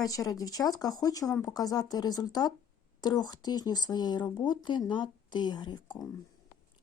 вечора, дівчатка. Хочу вам показати результат трьох тижнів своєї роботи над тигриком.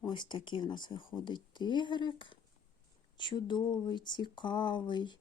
Ось такий в нас виходить тигрик. Чудовий, цікавий.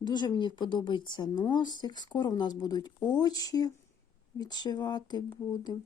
Дуже мені подобається носик. Скоро в нас будуть очі відшивати будемо.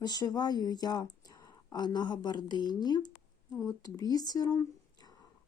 Вишиваю я на габардині, от бісером.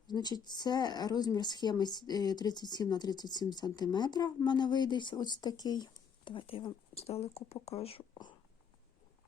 Значить, це розмір схеми е, 37 на 37 см. В мене вийде ось такий. Давайте я вам здалеку покажу.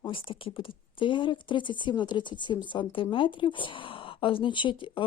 Ось такий буде тигрик, 37 на 37 см. А, значить, е,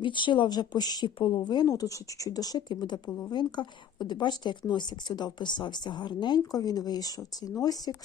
відшила вже почти половину. Тут ще чуть-чуть дошити, буде половинка. От бачите, як носик сюди вписався гарненько, він вийшов цей носик.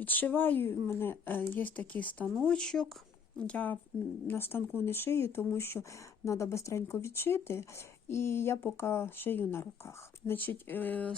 Відшиваю, у мене е, є такий станочок. Я на станку не шию, тому що треба швидко відшити. І я поки шию на руках. Значить, е,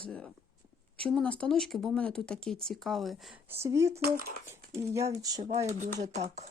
Чому на станочки? Бо в мене тут таке цікаве світло, і я відшиваю дуже так.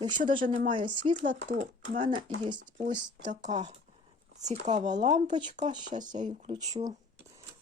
Якщо навіть немає світла, то в мене є ось така цікава лампочка. Зараз я її включу.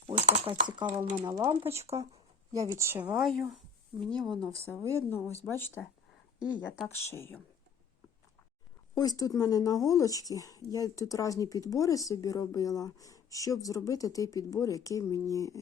Ось така цікава в мене лампочка. Я відшиваю, мені воно все видно, ось бачите, і я так шию. Ось тут в мене на голочці, я тут різні підбори собі робила, щоб зробити той підбор, який мені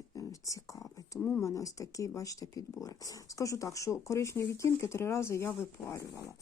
цікавий. Тому в мене ось такі, бачите, підбори. Скажу так, що коричневі відтінки три рази я випарювала.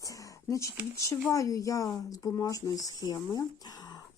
Значить, Відшиваю я з бумажної схеми.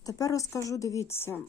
Тепер розкажу, дивіться,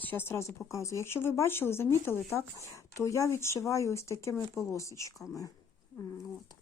зараз одразу показую. Якщо ви бачили, замітили, так, то я відшиваю ось такими полосочками. От.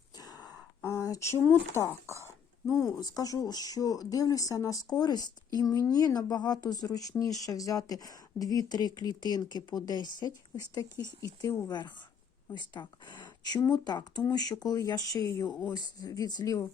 Чому так? Ну, скажу, що дивлюся на скорість, і мені набагато зручніше взяти 2-3 клітинки по 10, ось таких, і йти уверх. Ось так. Чому так? Тому що коли я шию ось від злівок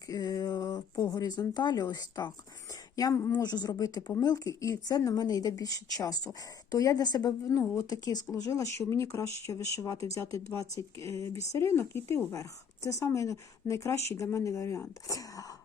по горизонталі, ось так, я можу зробити помилки, і це на мене йде більше часу. То я для себе ну, от сложила, що мені краще вишивати, взяти 20 бісеринок і йти уверх. Це саме найкращий для мене варіант.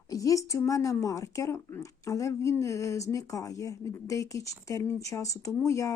Є у мене маркер, але він зникає від деякий термін часу, тому я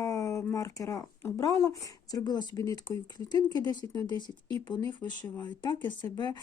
маркера обрала, зробила собі ниткою клітинки 10 на 10 і по них вишиваю. Так я себе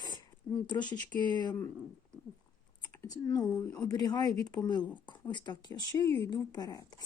трошечки ну, оберігаю від помилок. Ось так я шию йду вперед.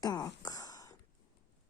Так,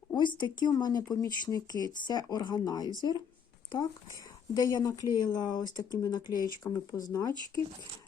ось такі у мене помічники це органайзер. Так де я наклеїла ось такими наклеєчками позначки,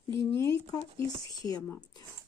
лінійка і схема.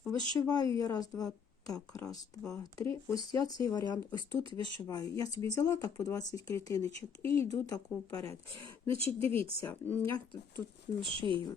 Вишиваю я раз, два, так, раз, два, три. Ось я цей варіант ось тут вишиваю. Я собі взяла так по 20 клітиночок і йду таку вперед. Значить, дивіться, як тут шию.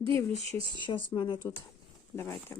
Дивлюсь, зараз в мене тут, давайте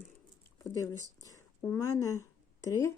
подивлюсь, у мене три.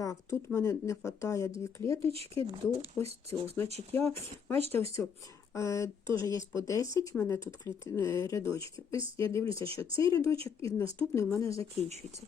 Так, тут в мене не вистачає дві клеточки до ось цього. Значить, я, бачите, ось цього, е, теж є по 10, в мене тут е, рядочки. Ось я дивлюся, що цей рядочок і наступний у мене закінчується.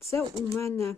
Це у мене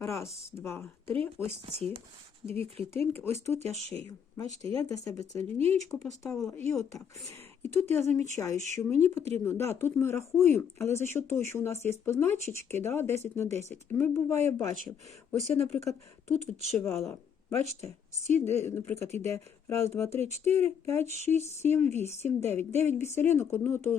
раз, два, три, ось ці дві клітинки. Ось тут я шию. Бачите, я для себе цю лінієчку поставила і отак. І тут я замічаю, що мені потрібно, да, тут ми рахуємо, але за що того, що у нас є позначечки, да, 10 на 10, і ми буває бачимо. Ось я, наприклад, тут відшивала. Бачите, всі, наприклад, йде раз, два, три, чотири, п'ять, шість, сім, вісім, дев'ять. Дев'ять бісеринок одного того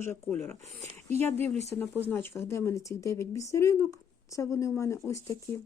ж кольору. І я дивлюся на позначках, де в мене цих дев'ять бісеринок. Це вони у мене ось такі.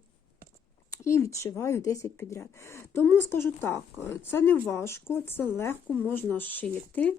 І відшиваю 10 підряд. Тому скажу так, це не важко, це легко можна шити.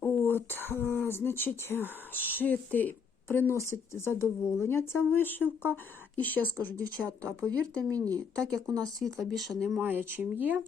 От, Значить, шити приносить задоволення ця вишивка. І ще скажу, дівчата, повірте мені, так як у нас світла більше немає, чим є,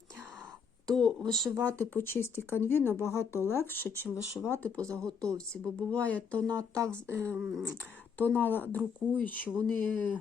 то вишивати по чистій канві набагато легше, ніж вишивати по заготовці. Бо буває, тона так ем, тона друкують, що вони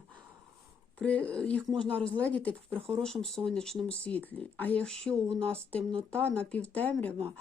при, їх можна розгледіти при хорошому сонячному світлі. А якщо у нас темнота напівтемрява,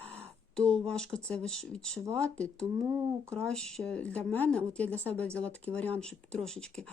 то важко це відшивати, тому краще для мене, от я для себе взяла такий варіант, щоб трошечки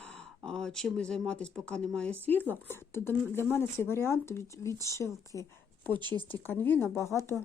чимось займатися, поки немає світла, то для мене цей варіант від, відшивки по чистій канві набагато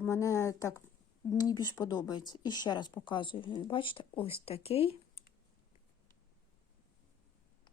мене так мені більш подобається. І ще раз показую. Бачите, ось такий.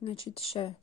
Значить, ще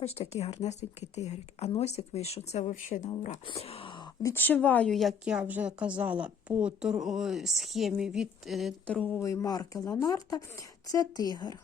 Бачите, який гарнесенький тигрик. А носик вийшов, це взагалі на ура. Відшиваю, як я вже казала, по схемі від е, торгової марки Ланарта. Це тигр.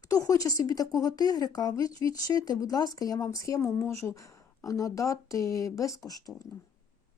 Хто хоче собі такого тигрика, відшити, будь ласка, я вам схему можу надати безкоштовно.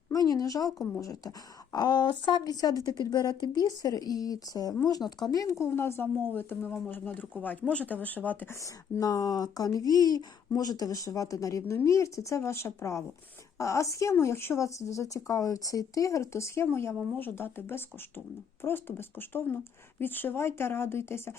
Мені не жалко, можете. А самі сядете, підберете бісер, і це можна тканинку в нас замовити, ми вам можемо надрукувати. Можете вишивати на канві, можете вишивати на рівномірці, це ваше право. А, схему, якщо вас зацікавив цей тигр, то схему я вам можу дати безкоштовно. Просто безкоштовно. Відшивайте, радуйтеся,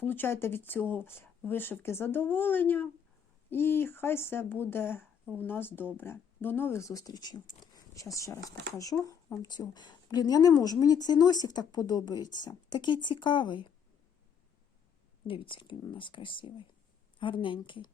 получайте від цього вишивки задоволення, і хай все буде у нас добре. До нових зустрічей. Зараз ще раз покажу вам цю. Блін, я не можу. Мені цей носик так подобається. Такий цікавий. Дивіться, він у нас красивий. Гарненький.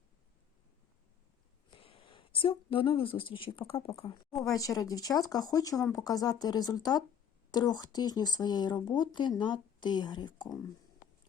Все, до нових зустрічей. Пока-пока. Вечора, дівчатка, хочу вам показати результат трьох тижнів своєї роботи над тигриком.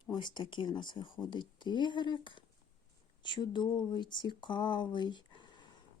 Ось такий в нас виходить тигрик. Чудовий, цікавий.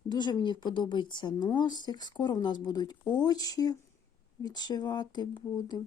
Дуже мені подобається носик. Скоро в нас будуть очі відшивати будемо.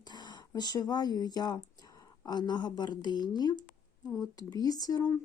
Вишиваю я на габардині от бісером.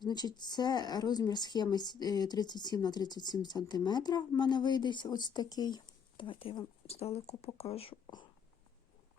Значить, це розмір схеми е, 37 на 37 см. В мене вийде ось такий. Давайте я вам здалеку покажу.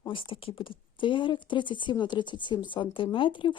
Ось такий буде тигрик, 37 на 37 сантиметрів.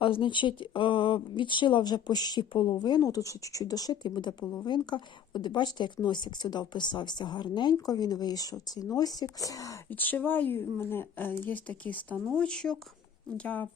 А, значить, відшила вже почти половину. Тут ще чуть-чуть дошити, буде половинка. От бачите, як носик сюди вписався гарненько, він вийшов цей носик. Відшиваю, у мене е, є такий станочок. Я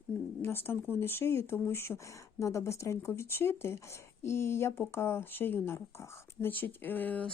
на станку не шию, тому що треба бистренько відшити. І я поки шию на руках. Значить, е,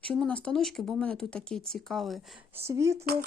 Чому на станочки? Бо в мене тут таке цікаве світло,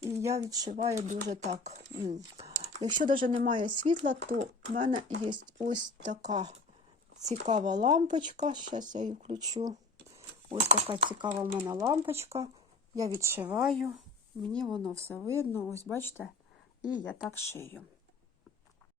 і я відшиваю дуже так. Якщо навіть немає світла, то в мене є ось така цікава лампочка. Зараз я її включу. Ось така цікава в мене лампочка. Я відшиваю, мені воно все видно, ось бачите, і я так шию.